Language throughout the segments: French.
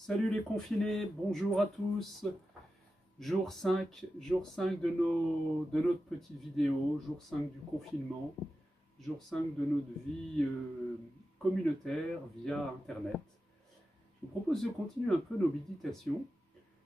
Salut les confinés, bonjour à tous. Jour 5, jour 5 de, nos, de notre petite vidéo, jour 5 du confinement, jour 5 de notre vie euh, communautaire via Internet. Je vous propose de continuer un peu nos méditations.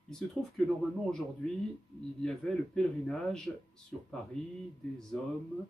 Il se trouve que normalement aujourd'hui, il y avait le pèlerinage sur Paris des hommes,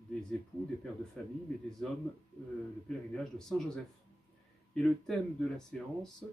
des époux, des pères de famille, mais des hommes, euh, le pèlerinage de Saint-Joseph. Et le thème de la séance,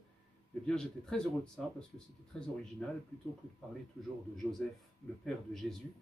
eh bien j'étais très heureux de ça parce que c'était très original. Plutôt que de parler toujours de Joseph, le père de Jésus,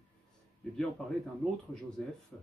eh bien on parlait d'un autre Joseph,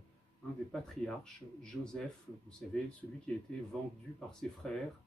un des patriarches, Joseph, vous savez, celui qui a été vendu par ses frères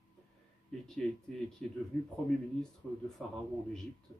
et qui, a été, qui est devenu premier ministre de Pharaon en Égypte.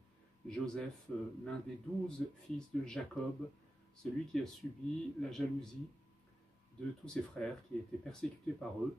Joseph, euh, l'un des douze fils de Jacob, celui qui a subi la jalousie de tous ses frères, qui a été persécuté par eux.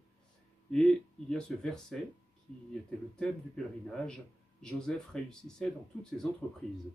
Et il y a ce verset qui était le thème du pèlerinage, Joseph réussissait dans toutes ses entreprises.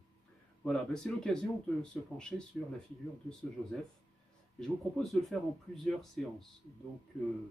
Voilà, ben c'est l'occasion de se pencher sur la figure de ce Joseph. Et je vous propose de le faire en plusieurs séances. Donc, euh,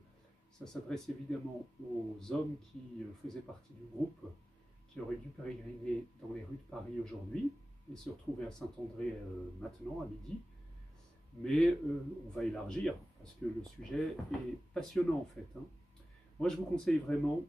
ça s'adresse évidemment aux hommes qui euh, faisaient partie du groupe, qui auraient dû pérégriner dans les rues de Paris aujourd'hui et se retrouver à Saint-André euh, maintenant, à midi. Mais on va élargir, parce que le sujet est passionnant en fait. Hein. Moi, je vous conseille vraiment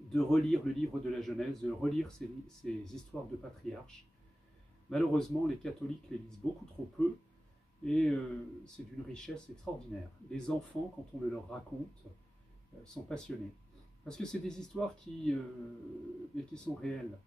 de relire le livre de la Genèse, de relire ces, histoires de patriarches. Malheureusement, les catholiques les lisent beaucoup trop peu et euh, c'est d'une richesse extraordinaire. Les enfants, quand on le leur raconte, euh, sont passionnés. Parce que c'est des histoires qui, euh, qui sont réelles.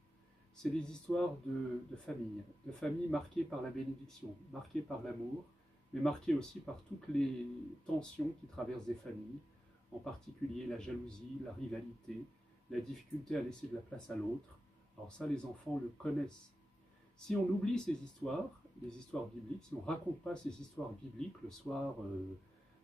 C'est des histoires de, de famille, de famille marquées par la bénédiction, marquées par l'amour, mais marquées aussi par toutes les tensions qui traversent des familles, en particulier la jalousie, la rivalité, la difficulté à laisser de la place à l'autre. Alors ça, les enfants le connaissent. Si on oublie ces histoires, les histoires bibliques, si on ne raconte pas ces histoires bibliques le soir euh,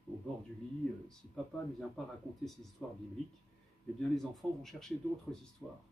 au bord du lit, euh, si papa ne vient pas raconter ces histoires bibliques, eh bien les enfants vont chercher d'autres histoires.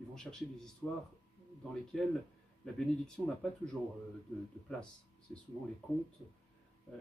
Ils vont chercher des histoires dans lesquelles la bénédiction n'a pas toujours euh, de, de, place. C'est souvent les contes,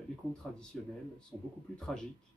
les contes traditionnels sont beaucoup plus tragiques,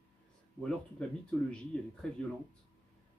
ou alors toute la mythologie, elle est très violente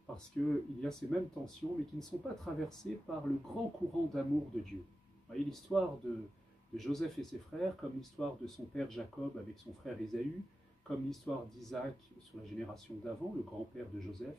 parce qu'il y a ces mêmes tensions, mais qui ne sont pas traversées par le grand courant d'amour de Dieu. Vous voyez l'histoire de, Joseph et ses frères, comme l'histoire de son père Jacob avec son frère Ésaü, comme l'histoire d'Isaac sur la génération d'avant, le grand-père de Joseph,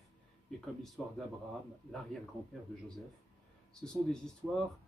et comme l'histoire d'Abraham, l'arrière-grand-père de Joseph. Ce sont des histoires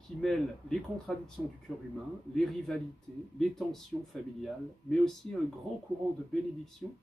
qui mêlent les contradictions du cœur humain, les rivalités, les tensions familiales, mais aussi un grand courant de bénédiction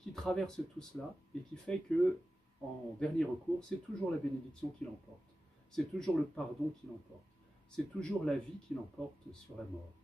qui traverse tout cela et qui fait que en dernier recours, c'est toujours la bénédiction qui l'emporte. C'est toujours le pardon qui l'emporte. C'est toujours la vie qui l'emporte sur la mort.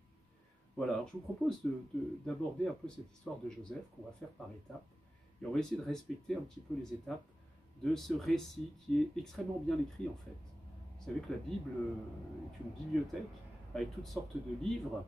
Voilà, alors je vous propose d'aborder un peu cette histoire de Joseph qu'on va faire par étapes. Et on va essayer de respecter un petit peu les étapes de ce récit qui est extrêmement bien écrit en fait. Vous savez que la Bible euh, est une bibliothèque avec toutes sortes de livres,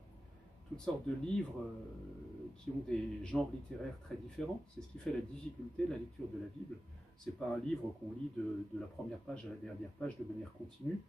toutes sortes de livres euh, qui ont des genres littéraires très différents. C'est ce qui fait la difficulté de la lecture de la Bible. Ce n'est pas un livre qu'on lit de, la première page à la dernière page de manière continue,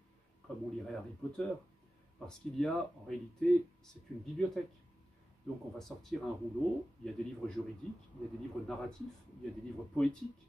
comme on lirait Harry Potter, parce qu'il y a, en réalité, c'est une bibliothèque. Donc on va sortir un rouleau, il y a des livres juridiques, il y a des livres narratifs, il y a des livres poétiques,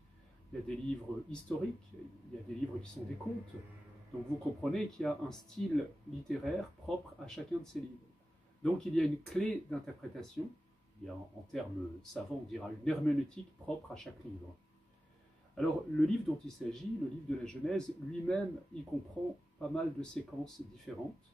il y a des livres historiques, il y a des livres qui sont des contes. Donc vous comprenez qu'il y a un style littéraire propre à chacun de ces livres. Donc il y a une clé d'interprétation, a en termes savants on dira une herméneutique propre à chaque livre. Alors, le livre dont il s'agit, le livre de la Genèse, lui-même, il comprend pas mal de séquences différentes.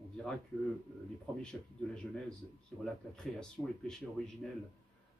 On dira que euh, les premiers chapitres de la Genèse, qui relatent la création et le péché originel,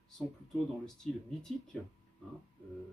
sont plutôt dans le style mythique, hein, euh,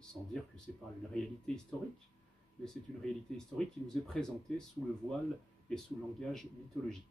sans dire que ce n'est pas une réalité historique, mais c'est une réalité historique qui nous est présentée sous le voile et sous le langage mythologique.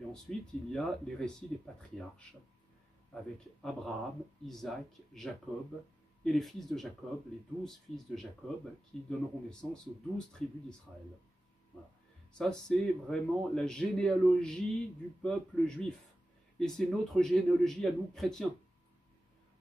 Et ensuite, il y a les récits des patriarches, avec Abraham, Isaac, Jacob, et les fils de Jacob, les douze fils de Jacob, qui donneront naissance aux douze tribus d'Israël. Ça, c'est vraiment la généalogie du peuple juif. Et c'est notre généalogie à nous, chrétiens.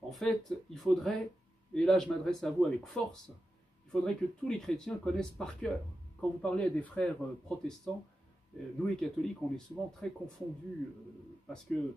En fait, il faudrait, et là je m'adresse à vous avec force, il faudrait que tous les chrétiens connaissent par cœur. Quand vous parlez à des frères euh, protestants, euh, nous les catholiques, on est souvent très confondus, euh, parce que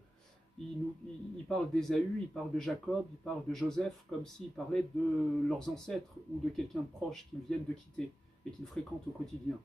il, nous, il, parle d'Ésaü, il parle de Jacob, il parle de Joseph, comme s'il parlait de leurs ancêtres ou de quelqu'un de proche qu'ils viennent de quitter et qu'ils fréquentent au quotidien.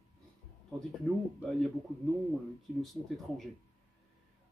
Tandis que nous, bah, il y a beaucoup de noms euh, qui nous sont étrangers.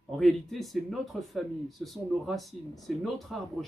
En réalité, c'est notre famille, ce sont nos racines, c'est notre arbre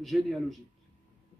généalogique.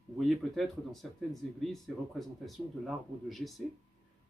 Vous voyez peut-être dans certaines églises ces représentations de l'arbre de Jessé.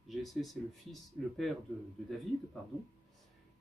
Jessé, c'est le fils, le père de, de David, pardon.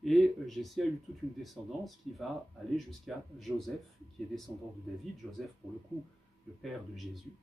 Et euh, Jessé a eu toute une descendance qui va aller jusqu'à Joseph, qui est descendant de David. Joseph, pour le coup, le père de Jésus.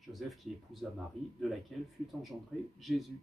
Joseph qui épousa Marie, de laquelle fut engendré Jésus.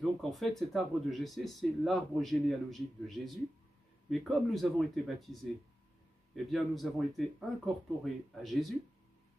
Donc en fait, cet arbre de Jessé, c'est l'arbre généalogique de Jésus. Mais comme nous avons été baptisés, eh bien nous avons été incorporés à Jésus.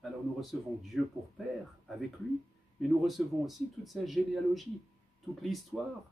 Alors nous recevons Dieu pour Père avec lui, mais nous recevons aussi toute sa généalogie, toute l'histoire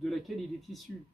de laquelle il est issu,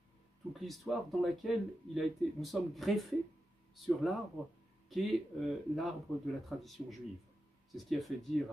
toute l'histoire dans laquelle il a été. Nous sommes greffés sur l'arbre qui est euh, l'arbre de la tradition juive. C'est ce qui a fait dire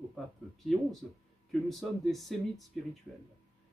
au pape Pie XI que nous sommes des sémites spirituels.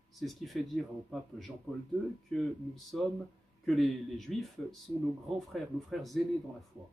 C'est ce qui fait dire au pape Jean-Paul II que nous sommes, que les, Juifs sont nos grands frères, nos frères aînés dans la foi.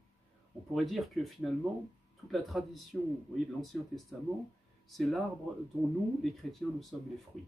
On pourrait dire que finalement, toute la tradition voyez, de l'Ancien Testament, c'est l'arbre dont nous, les chrétiens, nous sommes les fruits.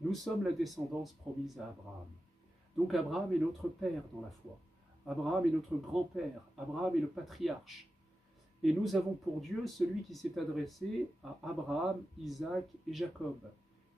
Nous sommes la descendance promise à Abraham. Donc Abraham est notre père dans la foi. Abraham est notre grand-père. Abraham est le patriarche. Et nous avons pour Dieu celui qui s'est adressé à Abraham, Isaac et Jacob,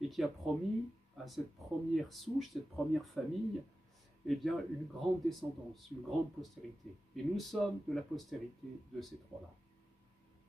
et qui a promis à cette première souche, cette première famille, eh bien, une grande descendance, une grande postérité. Et nous sommes de la postérité de ces trois-là.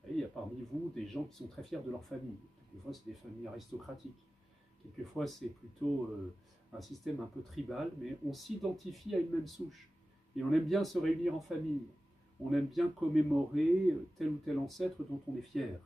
Il y a parmi vous des gens qui sont très fiers de leur famille. Quelquefois, c'est des familles aristocratiques. Quelquefois, c'est plutôt euh, un système un peu tribal, mais on s'identifie à une même souche. Et on aime bien se réunir en famille on aime bien commémorer tel ou tel ancêtre dont on est fier.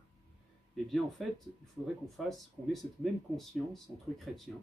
Eh bien, en fait, il faudrait qu'on fasse, qu'on ait cette même conscience entre chrétiens,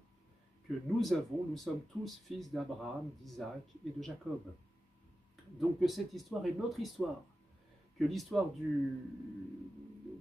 que nous avons, nous sommes tous fils d'Abraham, d'Isaac et de Jacob. Donc que cette histoire est notre histoire, que l'histoire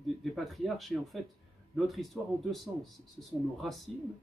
des patriarches est en fait notre histoire en deux sens. Ce sont nos racines,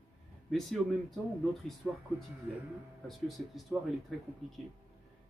mais c'est au même temps notre histoire quotidienne, parce que cette histoire, elle est très compliquée.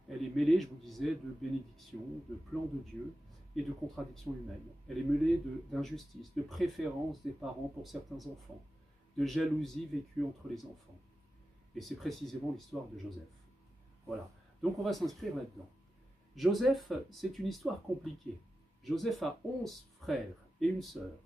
Elle est mêlée, je vous disais, de bénédictions, de plans de Dieu et de contradictions humaines. Elle est mêlée d'injustice, de, de préférence des parents pour certains enfants, de jalousie vécue entre les enfants. Et c'est précisément l'histoire de Joseph. Voilà. Donc on va s'inscrire là-dedans. Joseph, c'est une histoire compliquée. Joseph a onze frères et une sœur.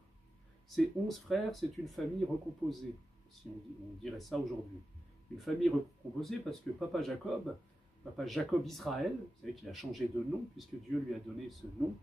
Ces onze frères, c'est une famille recomposée, si on dirait ça aujourd'hui. Une famille recomposée parce que papa Jacob papa Jacob Israël, vous savez qu'il a changé de nom puisque Dieu lui a donné ce nom.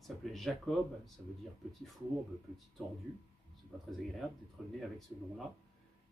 Il s'appelait Jacob, ça veut dire petit fourbe, petit tordu. C'est pas très agréable d'être né avec ce nom-là.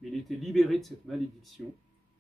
Mais il était libéré de cette malédiction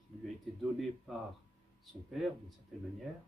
qui lui a été donnée par son père, d'une certaine manière,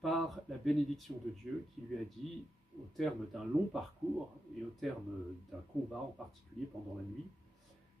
par la bénédiction de Dieu qui lui a dit, au terme d'un long parcours et au terme d'un combat en particulier pendant la nuit,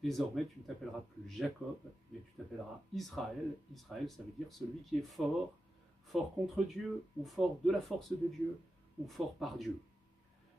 Désormais, tu ne t'appelleras plus Jacob, mais tu t'appelleras Israël. Israël, ça veut dire celui qui est fort, fort contre Dieu, ou fort de la force de Dieu, ou fort par Dieu.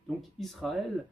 Donc Israël,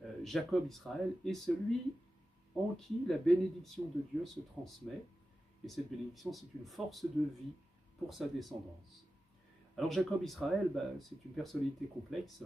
euh, Jacob Israël, est celui en qui la bénédiction de Dieu se transmet, et cette bénédiction, c'est une force de vie pour sa descendance. Alors Jacob Israël, bah, c'est une personnalité complexe,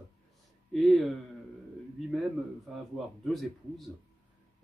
et euh, lui-même va avoir deux épouses,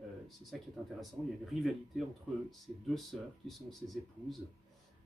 euh, c'est ça qui est intéressant. Il y a une rivalité entre ces deux sœurs qui sont ses épouses,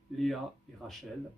Léa et Rachel.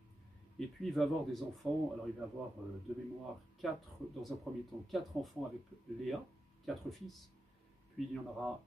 Et puis il va avoir des enfants. Alors il va avoir euh, de mémoire quatre, dans un premier temps, quatre enfants avec Léa, quatre fils. Puis il y en aura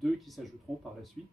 deux qui s'ajouteront par la suite.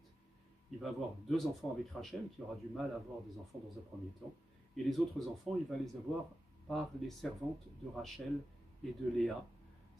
Il va avoir deux enfants avec Rachel, qui aura du mal à avoir des enfants dans un premier temps. Et les autres enfants, il va les avoir par les servantes de Rachel et de Léa,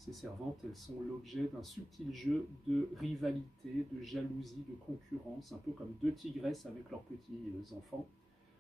ces servantes, elles sont l'objet d'un subtil jeu de rivalité, de jalousie, de concurrence, un peu comme deux tigresses avec leurs petits euh, enfants,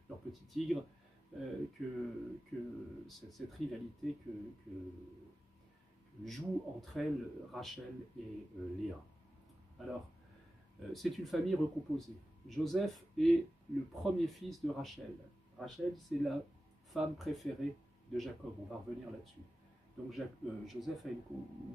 leurs petits tigres, euh, que, cette, rivalité que, joue entre elles Rachel et euh, Léa. Alors, c'est une famille recomposée. Joseph est le premier fils de Rachel. Rachel, c'est la femme préférée de Jacob. On va revenir là-dessus. Donc euh, Joseph a une,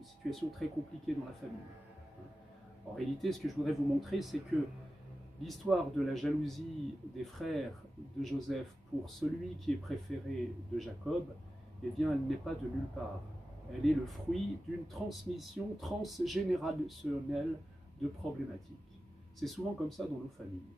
situation très compliquée dans la famille. En réalité, ce que je voudrais vous montrer, c'est que l'histoire de la jalousie des frères de Joseph pour celui qui est préféré de Jacob, eh bien, elle n'est pas de nulle part. Elle est le fruit d'une transmission transgénérationnelle de problématiques. C'est souvent comme ça dans nos familles.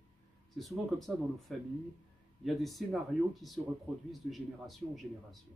C'est souvent comme ça dans nos familles. Il y a des scénarios qui se reproduisent de génération en génération.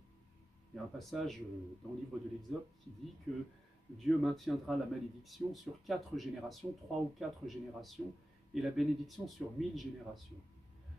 Il y a un passage euh, dans le livre de l'Exode qui dit que Dieu maintiendra la malédiction sur quatre générations, trois ou quatre générations, et la bénédiction sur mille générations.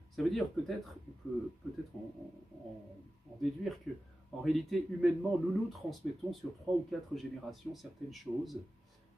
Ça veut dire peut-être, on peut peut-être en, déduire que, en réalité, humainement, nous nous transmettons sur trois ou quatre générations certaines choses.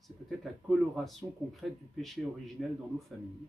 C'est peut-être la coloration concrète du péché originel dans nos familles.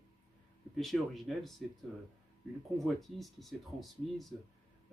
Le péché originel, c'est euh, une convoitise qui s'est transmise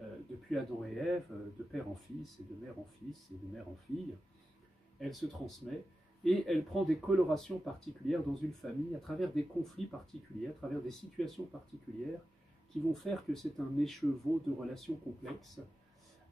euh, depuis Adam et Ève, euh, de père en fils, et de mère en fils, et de mère en fille. Elle se transmet et elle prend des colorations particulières dans une famille à travers des conflits particuliers, à travers des situations particulières qui vont faire que c'est un écheveau de relations complexes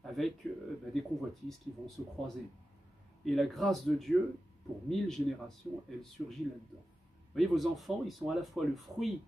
avec bah, des convoitises qui vont se croiser. Et la grâce de Dieu, pour mille générations, elle surgit là-dedans. Vous voyez, vos enfants, ils sont à la fois le fruit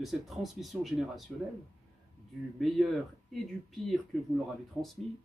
de cette transmission générationnelle, du meilleur et du pire que vous leur avez transmis,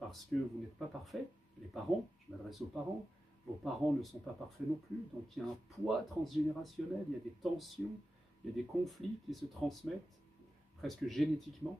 parce que vous n'êtes pas parfait, les parents, je m'adresse aux parents, vos parents ne sont pas parfaits non plus, donc il y a un poids transgénérationnel, il y a des tensions, il y a des conflits qui se transmettent presque génétiquement.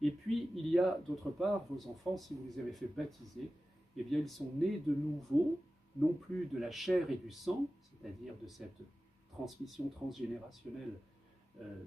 Et puis, il y a d'autre part vos enfants, si vous les avez fait baptiser, eh bien, ils sont nés de nouveau, non plus de la chair et du sang, c'est-à-dire de cette transmission transgénérationnelle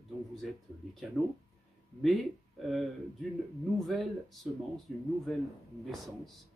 dont vous êtes les canaux, mais euh, d'une nouvelle semence, d'une nouvelle naissance,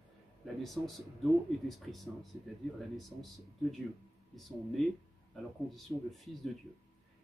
la naissance d'eau et d'Esprit Saint, c'est-à-dire la naissance de Dieu. Ils sont nés à leur condition de fils de Dieu.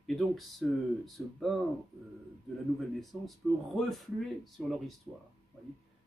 Et donc ce, bain euh, de la nouvelle naissance peut refluer sur leur histoire.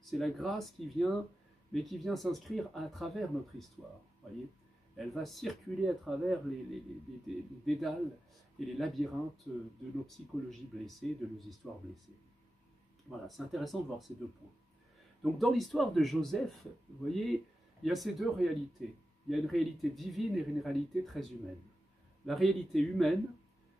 C'est la grâce qui vient, mais qui vient s'inscrire à travers notre histoire. Voyez Elle va circuler à travers les, les, les dédales et les labyrinthes de nos psychologies blessées, de nos histoires blessées. Voilà, c'est intéressant de voir ces deux points. Donc dans l'histoire de Joseph, vous voyez, il y a ces deux réalités. Il y a une réalité divine et une réalité très humaine. La réalité humaine,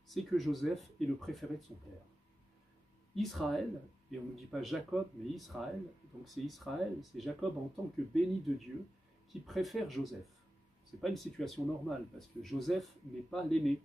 c'est que Joseph est le préféré de son père. Israël, et on ne dit pas Jacob, mais Israël, donc c'est Israël, c'est Jacob en tant que béni de Dieu qui préfère Joseph. Ce n'est pas une situation normale, parce que Joseph n'est pas l'aîné.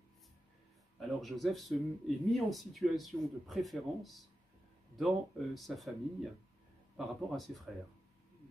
Alors Joseph se, est mis en situation de préférence dans euh, sa famille par rapport à ses frères.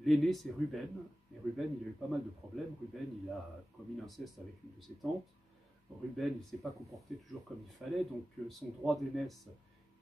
L'aîné, c'est Ruben, et Ruben, il a eu pas mal de problèmes. Ruben, il a commis l'inceste avec une de ses tantes. Ruben, il ne s'est pas comporté toujours comme il fallait, donc euh, son droit d'aînesse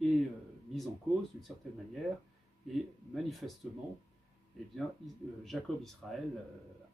est euh, mis en cause d'une certaine manière, et manifestement, eh bien, Jacob Israël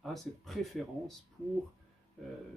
a cette préférence pour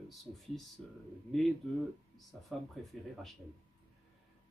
son fils né de sa femme préférée, Rachel.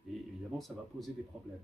Et évidemment, ça va poser des problèmes.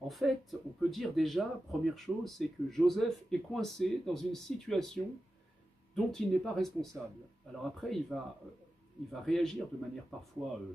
En fait, on peut dire déjà, première chose, c'est que Joseph est coincé dans une situation dont il n'est pas responsable. Alors après, il va, euh, il va réagir de manière parfois euh,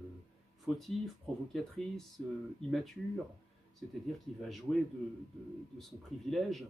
fautive, provocatrice, euh, immature, c'est-à-dire qu'il va jouer de, son privilège,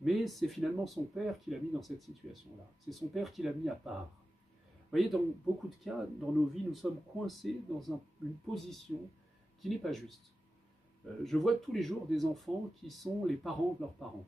mais c'est finalement son père qui l'a mis dans cette situation-là. C'est son père qui l'a mis à part. Vous voyez, dans beaucoup de cas, dans nos vies, nous sommes coincés dans une position qui n'est pas juste. Euh, je vois tous les jours des enfants qui sont les parents de leurs parents.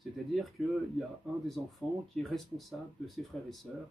C'est-à-dire qu'il y a un des enfants qui est responsable de ses frères et sœurs,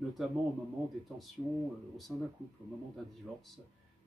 notamment au moment des tensions euh, au sein d'un couple, au moment d'un divorce.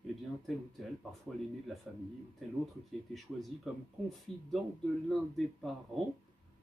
Eh bien, tel ou tel, parfois l'aîné de la famille, ou tel autre qui a été choisi comme confident de l'un des parents,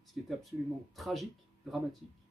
ce qui est absolument tragique, dramatique,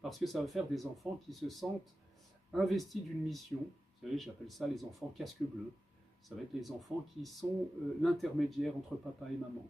parce que ça va faire des enfants qui se sentent investis d'une mission. Vous savez, j'appelle ça les enfants casque bleu ça va être les enfants qui sont euh, l'intermédiaire entre papa et maman,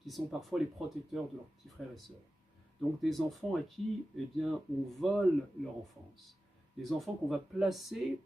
qui sont parfois les protecteurs de leurs petits frères et sœurs. Donc des enfants à qui eh bien, on vole leur enfance, des enfants qu'on va placer,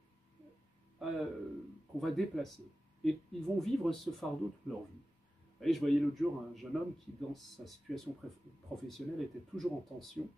euh, qu'on va déplacer. Et ils vont vivre ce fardeau toute leur vie. Je voyais l'autre jour un jeune homme qui, dans sa situation professionnelle, était toujours en tension.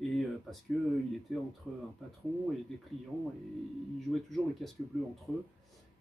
Et euh, parce qu'il était entre un patron et des clients, et il jouait toujours le casque bleu entre eux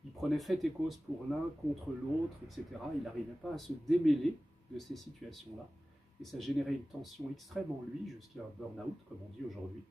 il prenait fait et cause pour l'un contre l'autre, etc. Il n'arrivait pas à se démêler de ces situations-là. Et ça générait une tension extrême en lui, jusqu'à un burn-out, comme on dit aujourd'hui.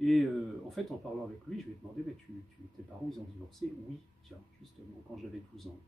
Et euh, en fait, en parlant avec lui, je lui ai demandé, mais tu, tes parents, ils ont divorcé? Oui, tiens, justement, quand j'avais 12 ans.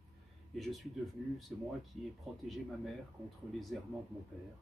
Et je suis devenu, c'est moi qui ai protégé ma mère contre les errements de mon père.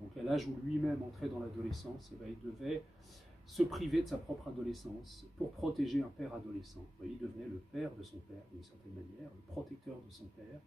Donc à l'âge où lui-même entrait dans l'adolescence, eh ben, il devait se priver de sa propre adolescence pour protéger un père adolescent. il devenait le père de son père, d'une certaine manière, le protecteur de son père,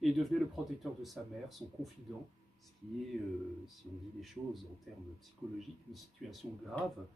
et il devenait le protecteur de sa mère, son confident, ce qui est, euh, si on dit les choses en termes psychologiques, une situation grave,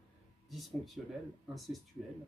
dysfonctionnelle, incestuelle,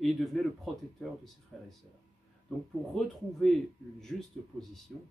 et il devenait le protecteur de ses frères et sœurs. Donc pour retrouver une juste position,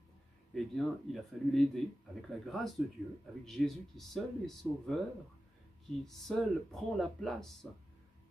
eh bien, il a fallu l'aider avec la grâce de Dieu, avec Jésus qui seul est sauveur, qui seul prend la place,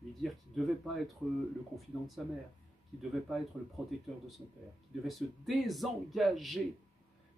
lui dire qu'il ne devait pas être le confident de sa mère, qu'il ne devait pas être le protecteur de son père, qu'il devait se désengager,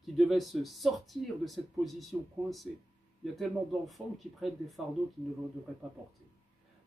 qu'il devait se sortir de cette position coincée. Il y a tellement d'enfants qui prennent des fardeaux qu'ils ne devraient pas porter.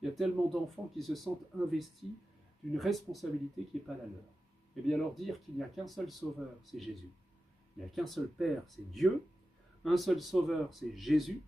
Il y a tellement d'enfants qui se sentent investis d'une responsabilité qui n'est pas la leur. Eh bien alors dire qu'il n'y a qu'un seul sauveur, c'est Jésus. Il n'y a qu'un seul Père, c'est Dieu. Un seul sauveur, c'est Jésus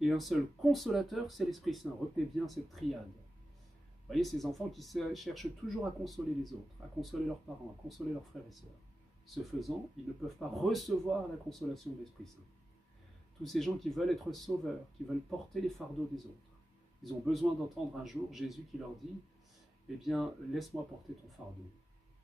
et un seul consolateur, c'est l'Esprit Saint. Retenez bien cette triade. Vous voyez, ces enfants qui cherchent toujours à consoler les autres, à consoler leurs parents, à consoler leurs frères et sœurs. Ce faisant, ils ne peuvent pas recevoir la consolation de l'Esprit Saint. Tous ces gens qui veulent être sauveurs, qui veulent porter les fardeaux des autres, ils ont besoin d'entendre un jour Jésus qui leur dit Eh bien, laisse-moi porter ton fardeau.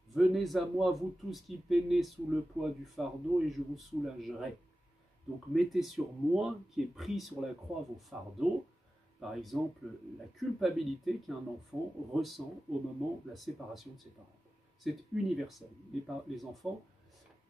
Venez à moi, vous tous qui peinez sous le poids du fardeau, et je vous soulagerai. Donc mettez sur moi, qui est pris sur la croix, vos fardeaux, par exemple la culpabilité qu'un enfant ressent au moment de la séparation de ses parents. C'est universel. Les, enfants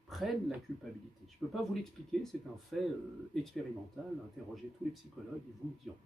prennent la culpabilité. Je ne peux pas vous l'expliquer, c'est un fait euh, expérimental. Interrogez tous les psychologues, ils vous le diront.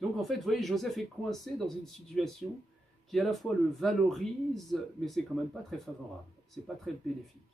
Donc en fait, vous voyez, Joseph est coincé dans une situation qui à la fois le valorise, mais c'est quand même pas très favorable, c'est pas très bénéfique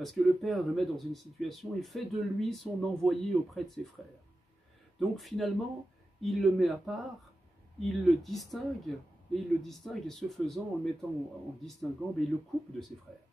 parce que le Père le met dans une situation et fait de lui son envoyé auprès de ses frères. Donc finalement, il le met à part, il le distingue, et il le distingue, et ce faisant, en le mettant en distinguant, mais il le coupe de ses frères.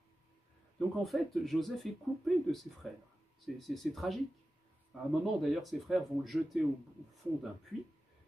Donc en fait, Joseph est coupé de ses frères. C'est tragique. À un moment, d'ailleurs, ses frères vont le jeter au fond d'un puits,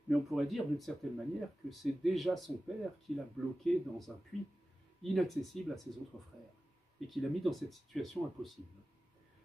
mais on pourrait dire d'une certaine manière que c'est déjà son père qui l'a bloqué dans un puits inaccessible à ses autres frères et qui l'a mis dans cette situation impossible.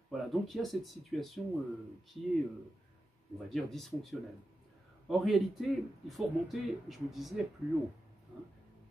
Voilà, donc il y a cette situation euh, qui est, euh, on va dire, dysfonctionnelle. En réalité, il faut remonter, je vous disais, plus haut. Hein.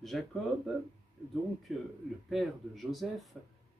Jacob, donc euh, le père de Joseph,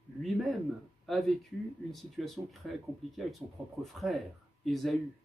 lui-même a vécu une situation très compliquée avec son propre frère, Ésaü.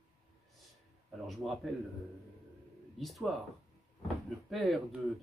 Alors je vous rappelle l'histoire. Le père de,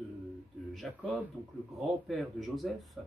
Jacob, donc le grand-père de Joseph,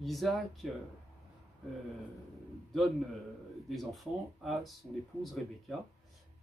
Isaac euh, donne euh, des enfants à son épouse Rebecca.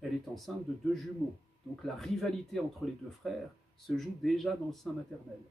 Elle est enceinte de deux jumeaux. Donc la rivalité entre les deux frères se joue déjà dans le sein maternel.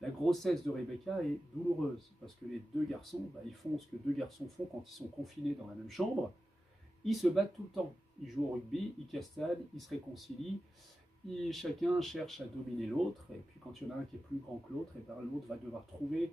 La grossesse de Rebecca est douloureuse parce que les deux garçons, bah, ils font ce que deux garçons font quand ils sont confinés dans la même chambre. Ils se battent tout le temps. Ils jouent au rugby, ils castadent, ils se réconcilient. Chacun cherche à dominer l'autre. Et puis quand il y en a un qui est plus grand que l'autre, et ben l'autre va devoir trouver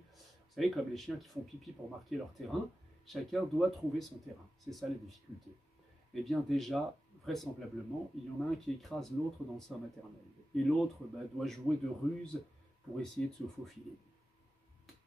vous savez, comme les chiens qui font pipi pour marquer leur terrain, chacun doit trouver son terrain. C'est ça la difficulté. Eh bien déjà, vraisemblablement, il y en a un qui écrase l'autre dans le sein maternel. Et l'autre bah, doit jouer de ruse pour essayer de se faufiler.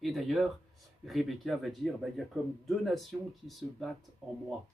Et d'ailleurs, Rebecca va dire, bah, il y a comme deux nations qui se battent en moi.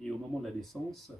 Et au moment de la naissance,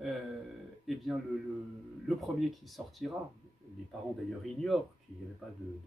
eh bien le, premier qui sortira, les parents d'ailleurs ignorent qu'il n'y avait pas de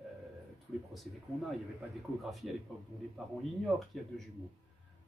euh, tous les procédés qu'on a. Il n'y avait pas d'échographie à l'époque, dont les parents ignorent qu'il y a deux jumeaux.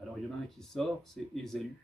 Alors il y en a un qui sort, c'est Ésaü.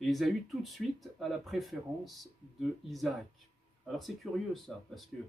Et Ésaü, tout de suite, a la préférence de Isaac. Alors c'est curieux ça, parce que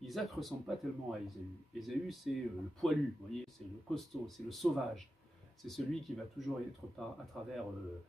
Isaac ressemble pas tellement à Ésaü. Ésaü, c'est euh, le poilu, voyez, c'est le costaud, c'est le sauvage. C'est celui qui va toujours être à travers euh,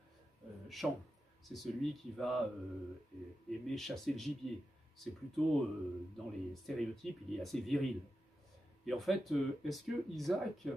champs. C'est celui qui va aimer chasser le gibier. C'est plutôt, dans les stéréotypes, il est assez viril. Et en fait, euh, est-ce que Isaac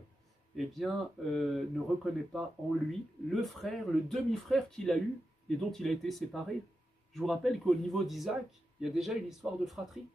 eh bien, euh, ne reconnaît pas en lui le frère, le demi-frère qu'il a eu et dont il a été séparé? Je vous rappelle qu'au niveau d'Isaac, il y a déjà une histoire de fratrie.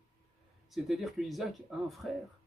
C'est-à-dire que Isaac a un frère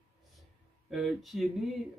euh, qui est né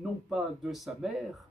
non pas de sa mère,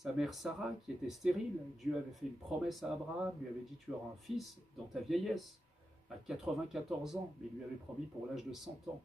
sa mère Sarah, qui était stérile. Dieu avait fait une promesse à Abraham, lui avait dit Tu auras un fils dans ta vieillesse, à 94 ans, mais lui avait promis pour l'âge de 100 ans.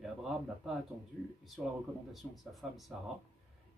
Et Abraham n'a pas attendu, et sur la recommandation de sa femme Sarah,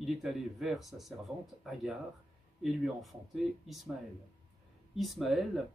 il est allé vers sa servante Agar et lui a enfanté Ismaël. Ismaël,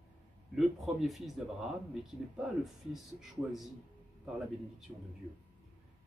le premier fils d'Abraham, mais qui n'est pas le fils choisi par la bénédiction de Dieu.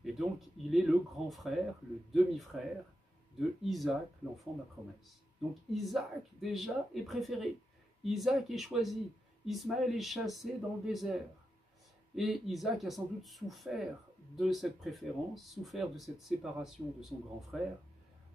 Et donc, il est le grand frère, le demi-frère de Isaac, l'enfant de la promesse. Donc, Isaac, déjà, est préféré. Isaac est choisi. Ismaël est chassé dans le désert. Et Isaac a sans doute souffert de cette préférence, souffert de cette séparation de son grand frère.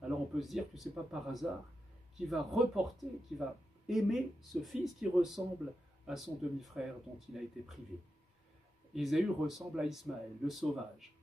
Alors on peut se dire que ce n'est pas par hasard qu'il va reporter, qu'il va aimer ce fils qui ressemble à son demi-frère dont il a été privé. Ésaü ressemble à Ismaël, le sauvage.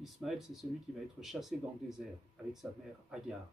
Ismaël, c'est celui qui va être chassé dans le désert avec sa mère Agar.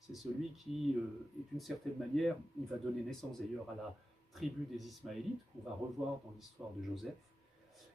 C'est celui qui, euh, d'une certaine manière, il va donner naissance d'ailleurs à la tribu des Ismaélites, qu'on va revoir dans l'histoire de Joseph.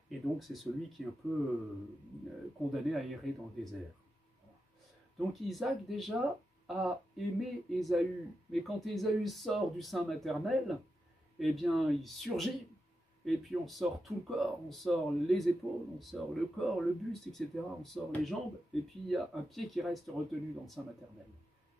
Et donc, c'est celui qui est un peu euh, condamné à errer dans le désert. Donc, Isaac, déjà, a aimé Ésaü. Mais quand Ésaü sort du sein maternel, eh bien, il surgit. Et puis, on sort tout le corps, on sort les épaules, on sort le corps, le buste, etc. On sort les jambes. Et puis, il y a un pied qui reste retenu dans le sein maternel.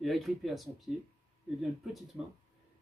Et agrippé à son pied, eh bien, une petite main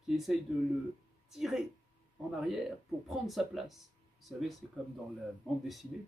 qui essaye de le tirer en arrière pour prendre sa place. Vous savez, c'est comme dans la bande dessinée,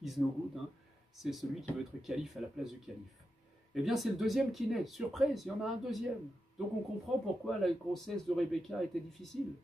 Is No Good, hein. c'est celui qui veut être calife à la place du calife. Eh bien, c'est le deuxième qui naît. Surprise, il y en a un deuxième. Donc on comprend pourquoi la grossesse de Rebecca était difficile.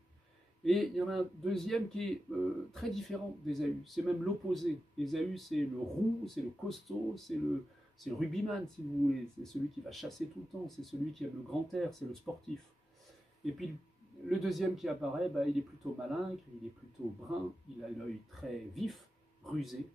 Et il y en a un deuxième qui est euh, très différent d'Ésaü. C'est même l'opposé. Ésaü, c'est le roux, c'est le costaud, c'est le, c'est rugbyman, si vous voulez. C'est celui qui va chasser tout le temps, c'est celui qui a le grand air, c'est le sportif. Et puis le deuxième qui apparaît, bah, il est plutôt malingre, il est plutôt brun, il a l'œil très vif, rusé.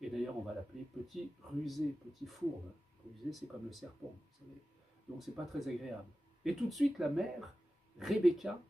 Et d'ailleurs, on va l'appeler petit rusé, petit fourbe. Rusé, c'est comme le serpent, vous savez. Donc, c'est pas très agréable. Et tout de suite, la mère, Rebecca,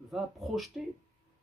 va projeter,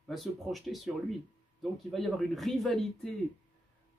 va se projeter sur lui. Donc, il va y avoir une rivalité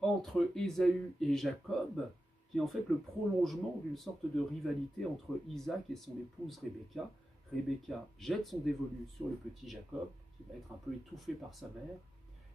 entre Ésaü et Jacob, qui est en fait le prolongement d'une sorte de rivalité entre Isaac et son épouse Rebecca. Rebecca jette son dévolu sur le petit Jacob, qui va être un peu étouffé par sa mère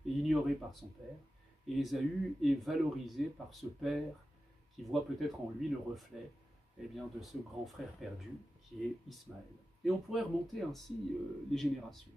et ignoré par son père. Et Ésaü est valorisé par ce père qui voit peut-être en lui le reflet eh bien, de ce grand frère perdu qui est Ismaël. Et on pourrait remonter ainsi euh, les générations.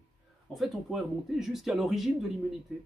En fait, on pourrait remonter jusqu'à l'origine de l'humanité.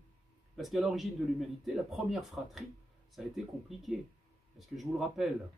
Parce qu'à l'origine de l'humanité, la première fratrie, ça a été compliqué. Est-ce que je vous le rappelle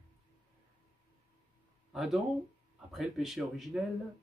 Adam, après le péché originel,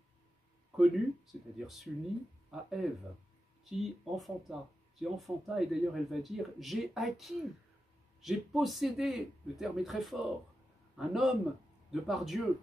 connu, c'est-à-dire s'unit à Ève, qui enfanta, qui enfanta, et d'ailleurs elle va dire, j'ai acquis, j'ai possédé, le terme est très fort, un homme de par Dieu,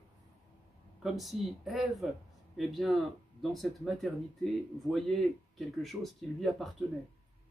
comme si Ève, eh bien, dans cette maternité, voyait quelque chose qui lui appartenait.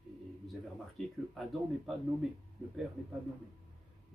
Et vous avez remarqué que Adam n'est pas nommé, le père n'est pas nommé.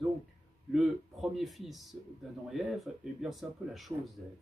Donc, le premier fils d'Adam et Ève, eh bien, c'est un peu la chose d'Ève.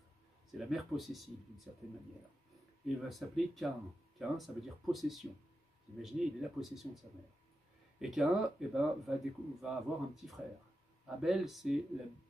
C'est la mère possessive, d'une certaine manière. Et il va s'appeler Cain. Cain, ça veut dire possession. Imaginez, il est la possession de sa mère. Et Cain eh ben, va, avoir un petit frère. Abel, c'est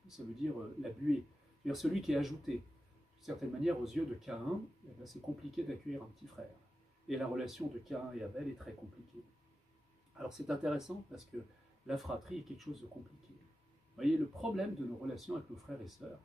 ça veut dire euh, la buée, c'est-à-dire celui qui est ajouté. D'une certaine manière, aux yeux de Cain, eh ben, c'est compliqué d'accueillir un petit frère. Et la relation de Cain et Abel est très compliquée. Alors c'est intéressant parce que la fratrie est quelque chose de compliqué. Vous voyez, le problème de nos relations avec nos frères et sœurs,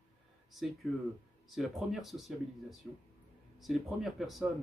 c'est que c'est la première sociabilisation, c'est les premières personnes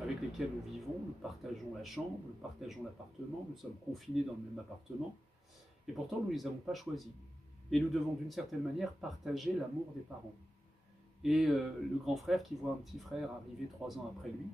avec lesquelles nous vivons, nous partageons la chambre, nous partageons l'appartement, nous sommes confinés dans le même appartement, et pourtant nous ne les avons pas choisis. Et nous devons d'une certaine manière partager l'amour des parents. Et euh, le grand frère qui voit un petit frère arriver trois ans après lui,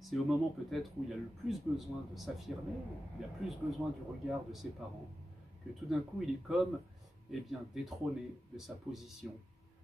c'est au moment peut-être où il a le plus besoin de s'affirmer, il a plus besoin du regard de ses parents, que tout d'un coup il est comme eh bien, détrôné de sa position,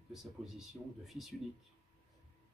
de sa position de fils unique.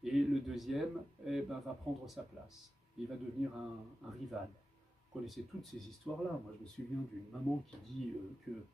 Et le deuxième eh ben, va prendre sa place. Il va devenir un, rival. Vous connaissez toutes ces histoires-là. Moi, je me souviens d'une maman qui dit euh, que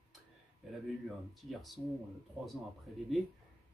elle avait eu un petit garçon euh, trois ans après l'aîné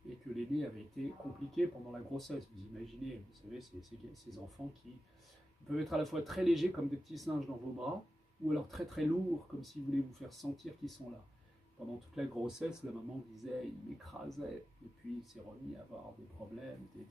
et que l'aîné avait été compliqué pendant la grossesse. Vous imaginez, vous savez, ces, ces, enfants qui peuvent être à la fois très légers comme des petits singes dans vos bras, ou alors très très lourds comme si vous voulez vous faire sentir qu'ils sont là. pendant toute la grossesse, la maman disait il m'écrasait, et puis il s'est remis à avoir des problèmes, des,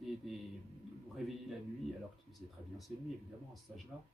des, des, nous réveiller la nuit, alors qu'il faisait très bien ses nuits, évidemment, à cet âge-là.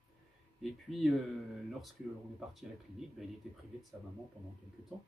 Et puis, euh, lorsque on est parti à la clinique, ben, il était privé de sa maman pendant quelques temps.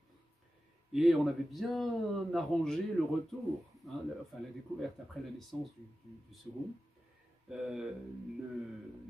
Et on avait bien arrangé le retour, hein, enfin la découverte après la naissance du, second. Euh,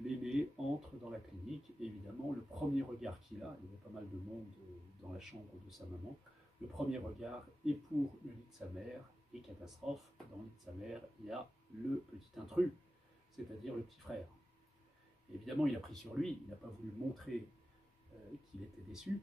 L'aîné entre dans la clinique évidemment le premier regard qu'il a, il y avait pas mal de monde euh, dans la chambre de sa maman, le premier regard est pour le lit de sa mère et catastrophe, dans le lit de sa mère il y a le petit intrus, c'est-à-dire le petit frère. Évidemment il a pris sur lui, il n'a pas voulu montrer euh, qu'il était déçu,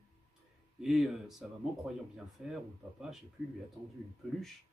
et euh, sa maman, croyant bien faire, ou le papa, je ne sais plus, lui a tendu une peluche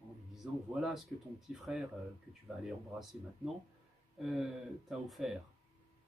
en lui disant Voilà ce que ton petit frère, euh, que tu vas aller embrasser maintenant, t'a offert.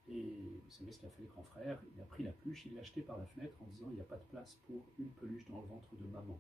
Et vous savez ce qu'a fait le grand frère Il a pris la peluche, il l'a jetée par la fenêtre en disant Il n'y a pas de place pour une peluche dans le ventre de maman.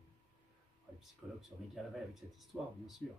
les psychologues se régaleraient avec cette histoire, bien sûr.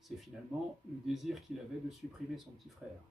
C'est finalement le désir qu'il avait de supprimer son petit frère,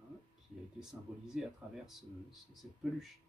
hein, qui a été symbolisé à travers cette peluche.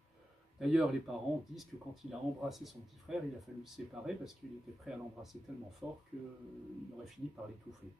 D'ailleurs, les parents disent que quand il a embrassé son petit frère, il a fallu le séparer parce qu'il était prêt à l'embrasser tellement fort qu'il aurait fini par l'étouffer.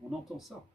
On entend ça,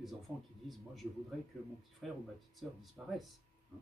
des enfants qui disent Moi, je voudrais que mon petit frère ou ma petite sœur disparaissent. Hein.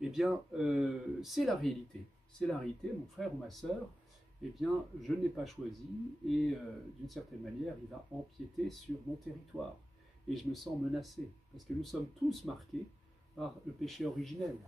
eh bien, euh, c'est la réalité. C'est la réalité, mon frère ou ma sœur, eh bien, je ne l'ai pas choisi et euh, d'une certaine manière, il va empiéter sur mon territoire. Et je me sens menacé parce que nous sommes tous marqués par le péché originel.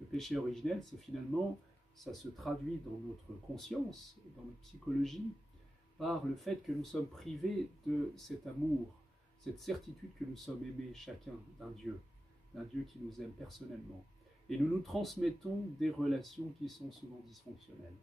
Le péché originel, c'est finalement, ça se traduit dans notre conscience, dans notre psychologie, par le fait que nous sommes privés de cet amour, cette certitude que nous sommes aimés chacun d'un Dieu, d'un Dieu qui nous aime personnellement. Et nous nous transmettons des relations qui sont souvent dysfonctionnelles.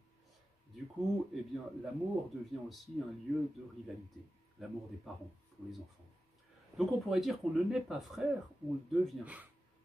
Du coup, eh bien, l'amour devient aussi un lieu de rivalité, l'amour des parents pour les enfants. Donc on pourrait dire qu'on ne naît pas frère, on le devient.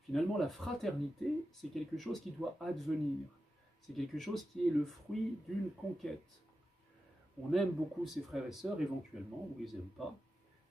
Finalement, la fraternité, c'est quelque chose qui doit advenir. C'est quelque chose qui est le fruit d'une conquête. On aime beaucoup ses frères et sœurs, éventuellement, ne les aime pas,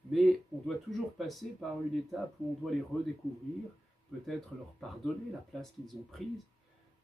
mais on doit toujours passer par une étape où on doit les redécouvrir, peut-être leur pardonner la place qu'ils ont prise,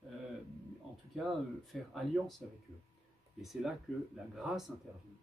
euh, en tout cas euh, faire alliance avec eux. Et c'est là que la grâce intervient.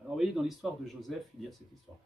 Alors vous voyez, dans l'histoire de Joseph, il y a cette histoire.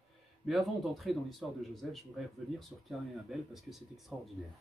Mais avant d'entrer dans l'histoire de Joseph, je voudrais revenir sur Cain et Abel parce que c'est extraordinaire.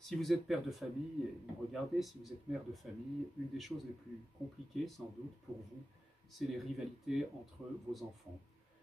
Si vous êtes père de famille, vous regardez, si vous êtes mère de famille, une des choses les plus compliquées sans doute pour vous, c'est les rivalités entre vos enfants.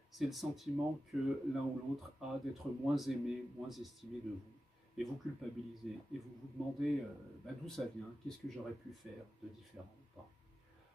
C'est le sentiment que l'un ou l'autre a d'être moins aimé, moins estimé de vous. Et vous culpabilisez, et vous vous demandez euh, bah, d'où ça vient, qu'est-ce que j'aurais pu faire de différent ou pas?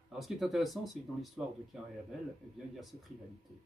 Alors ce qui est intéressant, c'est que dans l'histoire de Cain et Abel, eh bien, il y a cette rivalité.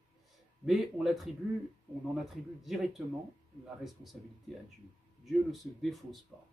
Mais on l'attribue, on en attribue directement la responsabilité à Dieu. Dieu ne se défausse pas.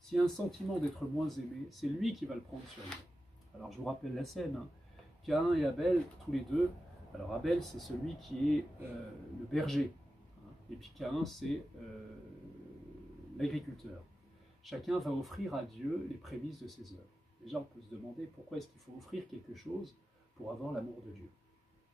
S'il y a un sentiment d'être moins aimé, c'est lui qui va le prendre sur lui. Alors je vous rappelle la scène. Hein. Cain et Abel, tous les deux. Alors Abel, c'est celui qui est euh, le berger. Hein. et puis Cain, c'est euh, l'agriculteur. Chacun va offrir à Dieu les prémices de ses œuvres. Déjà, on peut se demander pourquoi est-ce qu'il faut offrir quelque chose pour avoir l'amour de Dieu.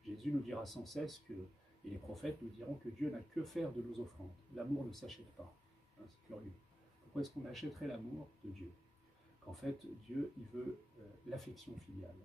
Jésus nous dira sans cesse que et les prophètes nous diront que Dieu n'a que faire de nos offrandes. L'amour ne s'achète pas. Hein, c'est curieux. Pourquoi est-ce qu'on achèterait l'amour de Dieu? Qu'en fait, Dieu, il veut euh, l'affection filiale.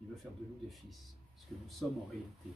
Il veut faire de nous des fils, ce que nous sommes en réalité.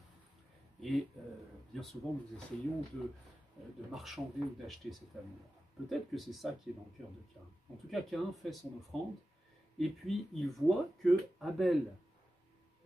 Et euh, bien souvent, nous essayons de, euh, de marchander ou d'acheter cet amour. Peut-être que c'est ça qui est dans le cœur de Cain. En tout cas, Cain fait son offrande, et puis il voit que Abel,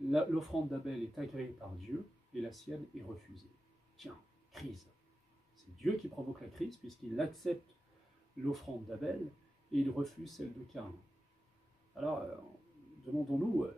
l'offrande d'Abel est agréée par Dieu, et la sienne est refusée. Tiens, crise. C'est Dieu qui provoque la crise puisqu'il accepte l'offrande d'Abel et il refuse celle de Cain. Alors, euh, demandons-nous euh,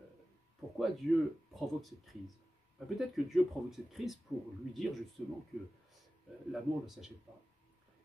pourquoi Dieu provoque cette crise? Ben, peut-être que Dieu provoque cette crise pour lui dire justement que euh, l'amour ne s'achète pas.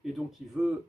Et donc il veut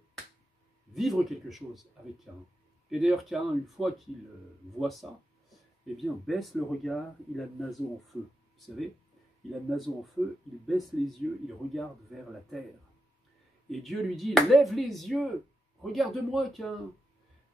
vivre quelque chose avec Cain. Et d'ailleurs, Cain, une fois qu'il voit ça, eh bien, baisse le regard, il a le naseau en feu. Vous savez, il a le naseau en feu, il baisse les yeux, il regarde vers la terre. Et Dieu lui dit, lève les yeux, regarde-moi, Cain,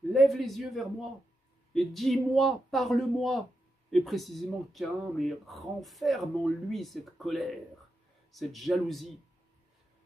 lève les yeux vers moi, et dis-moi, parle-moi. Et précisément, Cain, mais renferme en lui cette colère, cette jalousie.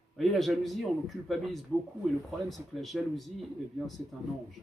Vous voyez, la jalousie, on nous culpabilise beaucoup, et le problème, c'est que la jalousie, eh bien, c'est un ange.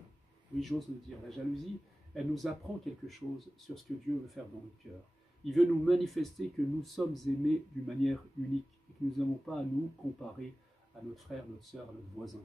Oui, j'ose le dire. La jalousie, elle nous apprend quelque chose sur ce que Dieu veut faire dans notre cœur. Il veut nous manifester que nous sommes aimés d'une manière unique et que nous n'avons pas à nous comparer à notre frère, notre soeur, à notre voisin.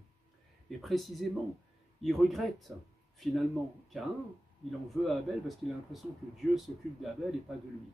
Et précisément, il regrette finalement Caïn, il en veut à Abel parce qu'il a l'impression que Dieu s'occupe d'Abel et pas de lui.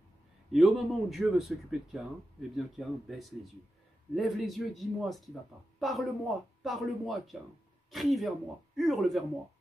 Et au moment où Dieu veut s'occuper de Caïn, eh bien Caïn baisse les yeux. Lève les yeux et dis-moi ce qui ne va pas. Parle-moi, parle-moi, Caïn. Crie vers moi, hurle vers moi.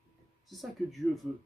C'est ça que Dieu veut.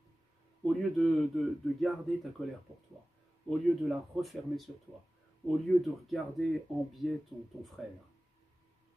Au lieu de, de, garder ta colère pour toi, au lieu de la refermer sur toi, au lieu de regarder en biais ton, ton frère.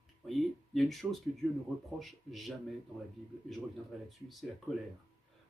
Vous voyez, il y a une chose que Dieu ne reproche jamais dans la Bible, et je reviendrai là-dessus, c'est la colère.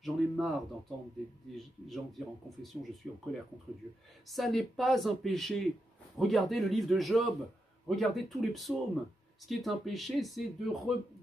J'en ai marre d'entendre des, gens dire en confession je suis en colère contre Dieu. Ça n'est pas un péché. Regardez le livre de Job, regardez tous les psaumes. Ce qui est un péché, c'est de,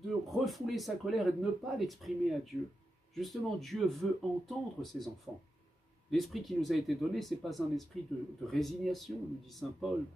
de refouler sa colère et de ne pas l'exprimer à Dieu. Justement, Dieu veut entendre ses enfants. L'esprit qui nous a été donné, ce n'est pas un esprit de, résignation, nous dit Saint Paul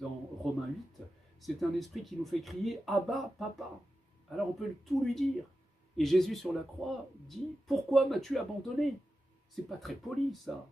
dans Romains 8. C'est un esprit qui nous fait crier Abba, papa. Alors on peut tout lui dire. Et Jésus sur la croix dit Pourquoi m'as-tu abandonné? C'est pas très poli ça.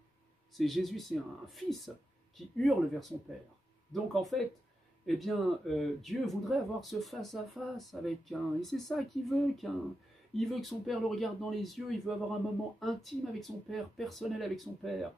C'est Jésus, c'est un fils qui hurle vers son père. Donc en fait, eh bien, euh, Dieu voudrait avoir ce face à face avec un, et c'est ça qu'il veut qu'un, il veut que son père le regarde dans les yeux, il veut avoir un moment intime avec son père, personnel avec son père.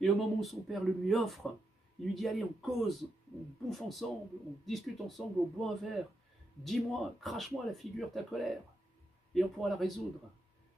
Et au moment où son père le lui offre, il lui dit allez, on cause, on bouffe ensemble, on discute ensemble, on boit un verre. Dis-moi, crache-moi la figure ta colère et on pourra la résoudre.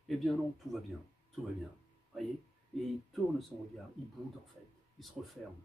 Eh bien non, tout va bien, tout va bien. Voyez? Et il tourne son regard, il boude en fait, il se referme.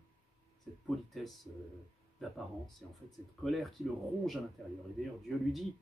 Cette politesse euh, d'apparence et en fait cette colère qui le ronge à l'intérieur. Et d'ailleurs Dieu lui dit,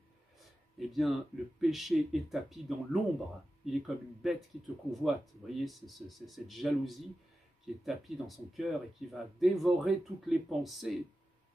eh bien le péché est tapis dans l'ombre, il est comme une bête qui te convoite. Vous voyez, c'est cette jalousie qui est tapie dans son cœur et qui va dévorer toutes les pensées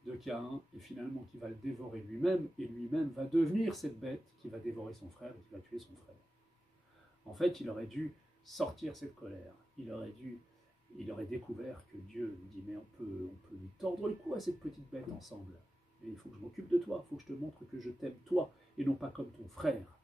de Caïn et finalement qui va le dévorer lui-même et lui-même va devenir cette bête qui va dévorer son frère et qui va tuer son frère. En fait, il aurait dû sortir cette colère. Il aurait dû, il aurait découvert que Dieu lui dit mais on peut, on peut lui tordre le cou à cette petite bête ensemble. Il faut que je m'occupe de toi, il faut que je te montre que je t'aime toi et non pas comme ton frère.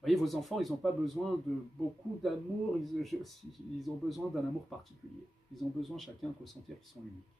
Voyez, vos enfants, ils n'ont pas besoin de beaucoup d'amour, ils, ont besoin d'un amour particulier. Ils ont besoin chacun de ressentir qu'ils sont uniques.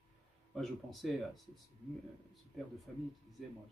Moi, je pensais à ce, père de famille qui disait, moi,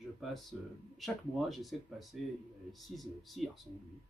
je, passe, euh, chaque mois, j'essaie de passer, avait six, six garçons, lui,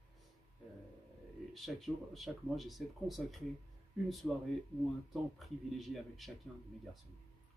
euh, et chaque jour, chaque mois, j'essaie de consacrer une soirée ou un temps privilégié avec chacun de mes garçons.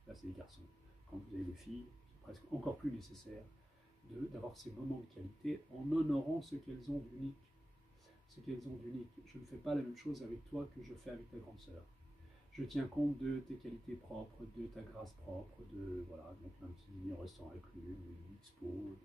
Là, c'est les garçons. Quand vous avez des filles, c'est presque encore plus nécessaire d'avoir ces moments de qualité en honorant ce qu'elles ont d'unique. Ce qu'elles ont d'unique. Je ne fais pas la même chose avec toi que je fais avec ta grande sœur je tiens compte de tes qualités propres, de ta grâce propre, de voilà, donc un petit dîner au restaurant avec l'une, une expo,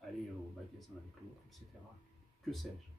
aller au magasin avec l'autre, etc. Que sais-je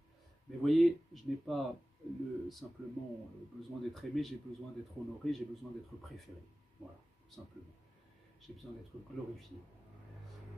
Mais voyez, je n'ai pas le, simplement euh, besoin d'être aimé, j'ai besoin d'être honoré, j'ai besoin d'être préféré. Voilà, tout simplement. J'ai besoin d'être glorifié.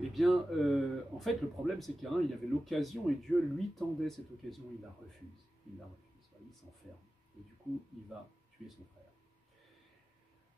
Eh bien, euh, en fait, le problème, c'est qu'un, il avait l'occasion et Dieu lui tendait cette occasion, il la refuse. Il la refuse, il s'enferme. Et du coup, il va son frère.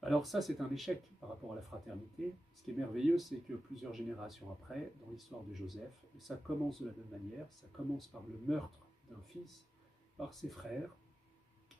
Alors ça, c'est un échec par rapport à la fraternité. Ce qui est merveilleux, c'est que plusieurs générations après, dans l'histoire de Joseph, ça commence de la même manière. Ça commence par le meurtre d'un fils par ses frères,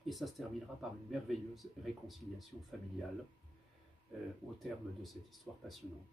et ça se terminera par une merveilleuse réconciliation familiale euh, au terme de cette histoire passionnante.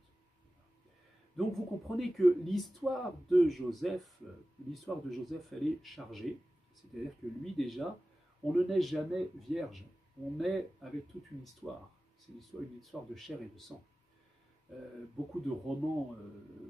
Donc vous comprenez que l'histoire de Joseph, euh, l'histoire de Joseph, elle est chargée, c'est-à-dire que lui déjà, on ne naît jamais vierge on est avec toute une histoire. C'est une histoire, une histoire de chair et de sang. Euh, beaucoup de romans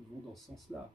vont dans ce sens-là.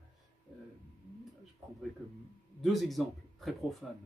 Je prendrai comme deux exemples très profanes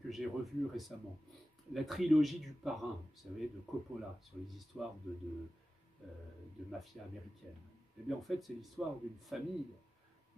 que j'ai revus récemment. La trilogie du parrain, vous savez, de Coppola, sur les histoires de, de, mafia américaine. Eh bien, en fait, c'est l'histoire d'une famille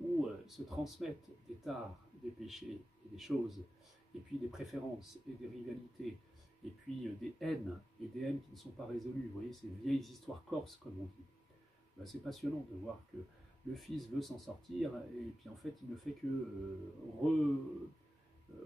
où se transmettent des tares, des péchés et des choses, et puis des préférences et des rivalités, et puis euh, des haines, et des haines qui ne sont pas résolues. Vous voyez, ces vieilles histoires corses, comme on dit. Ben, c'est passionnant de voir que le fils veut s'en sortir, et puis en fait, il ne fait que euh, euh,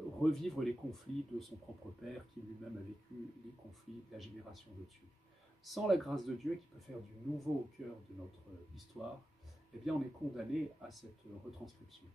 revivre les conflits de son propre père, qui lui-même a vécu les conflits de la génération au-dessus. Sans la grâce de Dieu, qui peut faire du nouveau au cœur de notre histoire, eh bien, on est condamné à cette retranscription.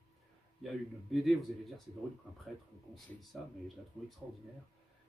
Il y a une BD, vous allez dire c'est drôle qu'un prêtre conseille ça, mais je la trouve extraordinaire.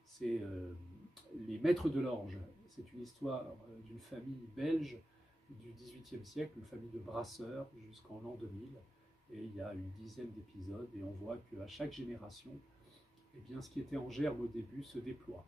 C'est Les Maîtres de l'Orge. C'est une histoire d'une famille belge du XVIIIe siècle, une famille de brasseurs jusqu'en l'an 2000. Et il y a une dizaine d'épisodes et on voit qu'à chaque génération, eh bien, ce qui était en germe au début se déploie.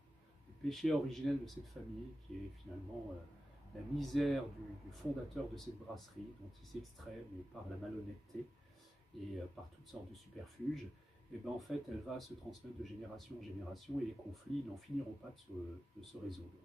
Le péché originel de cette famille, qui est finalement euh, la misère du, fondateur de cette brasserie, dont il s'extrait, par la malhonnêteté et euh, par toutes sortes de superfuges, eh bien, en fait, elle va se transmettre de génération en génération et les conflits n'en finiront pas de se résoudre.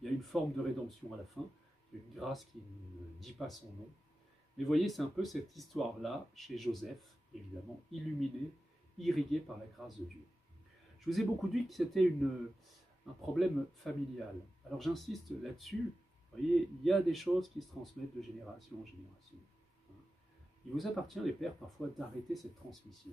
Il y a une forme de rédemption à la fin, une grâce qui ne dit pas son nom. Mais voyez, c'est un peu cette histoire-là chez Joseph, évidemment, illuminé, irrigué par la grâce de Dieu. Je vous ai beaucoup dit que c'était un problème familial. Alors j'insiste là-dessus. Vous voyez, il y a des choses qui se transmettent de génération en génération. Il vous appartient, les pères, parfois d'arrêter cette transmission.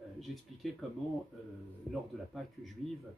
Euh, j'expliquais comment, euh, lors de la Pâque juive,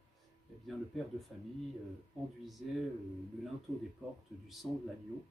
eh bien, le père de famille euh, enduisait le linteau des portes du sang de l'agneau,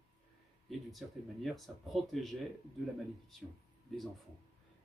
et d'une certaine manière, ça protégeait de la malédiction des enfants.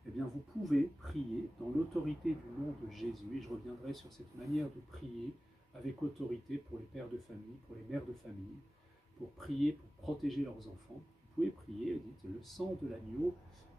Eh bien, vous pouvez prier dans l'autorité du nom de Jésus, et je reviendrai sur cette manière de prier avec autorité pour les pères de famille, pour les mères de famille, pour prier, pour protéger leurs enfants. Vous pouvez prier, dites, le sang de l'agneau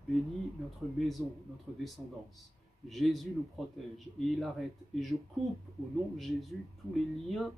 bénit notre maison, notre descendance. Jésus nous protège et il arrête. Et je coupe au nom de Jésus tous les liens,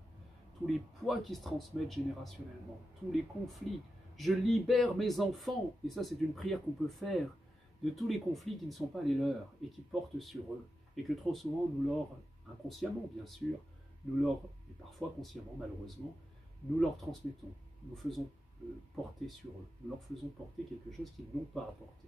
tous les poids qui se transmettent générationnellement, tous les conflits. Je libère mes enfants, et ça c'est une prière qu'on peut faire, de tous les conflits qui ne sont pas les leurs et qui portent sur eux. Et que trop souvent nous leur, inconsciemment bien sûr, nous leur, et parfois consciemment malheureusement, nous leur transmettons, nous faisons euh, porter sur eux, nous leur faisons porter quelque chose qu'ils n'ont pas apporté.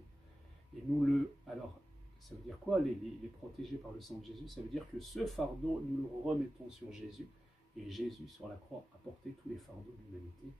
Et nous le, alors ça veut dire quoi les, protéger par le sang de Jésus? Ça veut dire que ce fardeau, nous le remettons sur Jésus, et Jésus sur la croix a porté tous les fardeaux de l'humanité,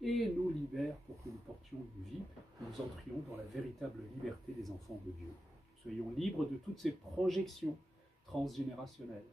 et nous libère pour que nous portions une vie, nous entrions dans la véritable liberté des enfants de Dieu. Soyons libres de toutes ces projections transgénérationnelles,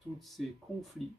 tous ces conflits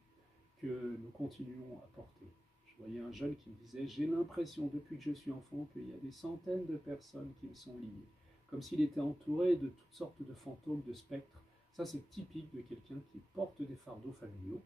que nous continuons à porter. Je voyais un jeune qui me disait, j'ai l'impression depuis que je suis enfant qu'il y a des centaines de personnes qui me sont liées comme s'il était entouré de toutes sortes de fantômes, de spectres. Ça, c'est typique de quelqu'un qui porte des fardeaux familiaux.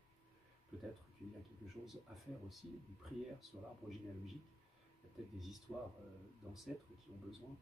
Peut-être qu'il y a quelque chose à faire aussi, une prière sur l'arbre généalogique. Il y a peut-être des histoires euh, d'ancêtres qui ont besoin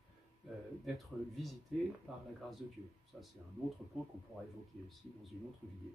euh, d'être visitées par la grâce de Dieu. Ça, c'est un autre point qu'on pourra évoquer aussi dans une autre vidéo.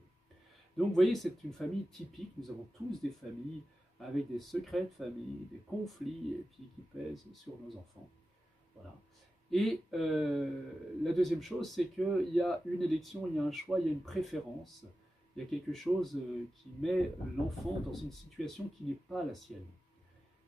Donc, vous voyez, c'est une famille typique. Nous avons tous des familles avec des secrets de famille, des conflits, et puis qui pèsent sur nos enfants. Voilà. Et euh, la deuxième chose, c'est qu'il y a une élection, il y a un choix, il y a une préférence, il y a quelque chose euh, qui met l'enfant dans une situation qui n'est pas la sienne.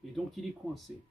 Et donc il est coincé.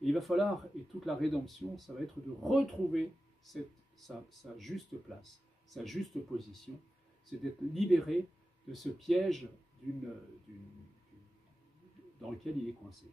Et il va falloir, et toute la rédemption, ça va être de retrouver sa juste place, sa juste position, c'est d'être libéré de ce piège dans lequel il est coincé.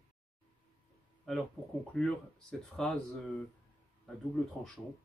Alors pour conclure, cette phrase... Euh, à double tranchant.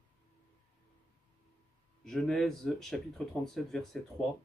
Genèse chapitre 37 verset 3.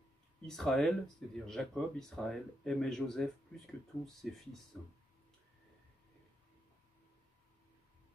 Israël, c'est-à-dire Jacob, Israël, aimait Joseph plus que tous ses fils.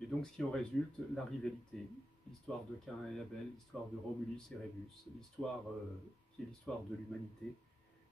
Et donc ce qui en résulte, la rivalité, l'histoire de Cain et Abel, l'histoire de Romulus et Rémus, l'histoire euh, qui est l'histoire de l'humanité,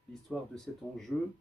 l'histoire de cet enjeu,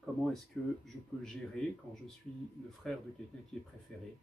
comment est-ce que je peux gérer quand je suis le frère de quelqu'un qui est préféré,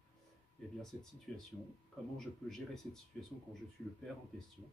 eh bien, cette situation, comment je peux gérer cette situation quand je suis le père en question,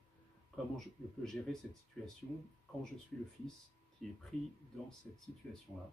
comment je peux gérer cette situation quand je suis le fils qui est pris dans cette situation-là,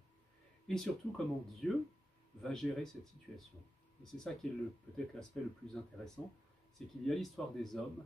et surtout comment Dieu va gérer cette situation. Et c'est ça qui est peut-être l'aspect le plus intéressant, c'est qu'il y a l'histoire des hommes,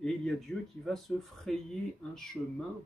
et il y a Dieu qui va se frayer un chemin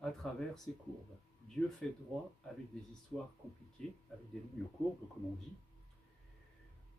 à travers ces courbes. Dieu fait droit avec des histoires compliquées, avec des lignes courbes, comme on dit,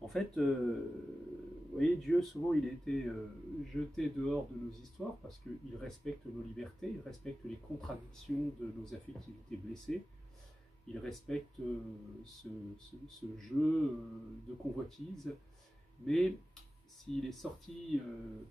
en fait, euh, vous voyez, Dieu, souvent, il a été euh, jeté dehors de nos histoires parce qu'il respecte nos libertés, il respecte les contradictions de nos affectivités blessées, il respecte euh, ce, jeu de convoitise, mais s'il est sorti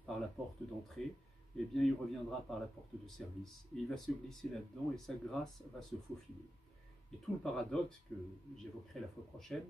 par la porte d'entrée, eh bien, il reviendra par la porte de service. Et il va se glisser là-dedans et sa grâce va se faufiler. Et tout le paradoxe que j'évoquerai la fois prochaine,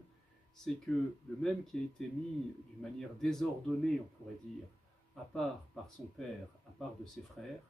c'est que le même qui a été mis d'une manière désordonnée, on pourrait dire, à part par son père, à part de ses frères,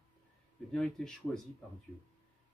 eh bien, a été choisi par Dieu.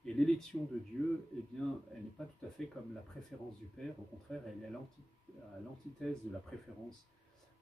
Et l'élection de Dieu, eh bien, elle n'est pas tout à fait comme la préférence du Père, au contraire, elle est à l'antithèse de la préférence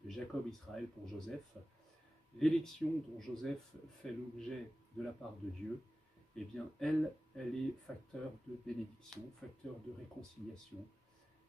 de Jacob Israël pour Joseph. L'élection dont Joseph fait l'objet de la part de Dieu, eh bien, elle, elle est facteur de bénédiction, facteur de réconciliation,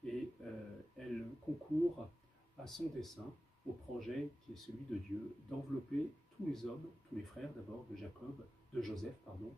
et euh, elle concourt à son dessein, au projet qui est celui de Dieu, d'envelopper tous les hommes, tous les frères d'abord de Jacob, de Joseph, pardon,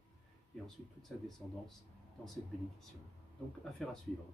et ensuite toute sa descendance dans cette bénédiction. Donc, affaire à suivre.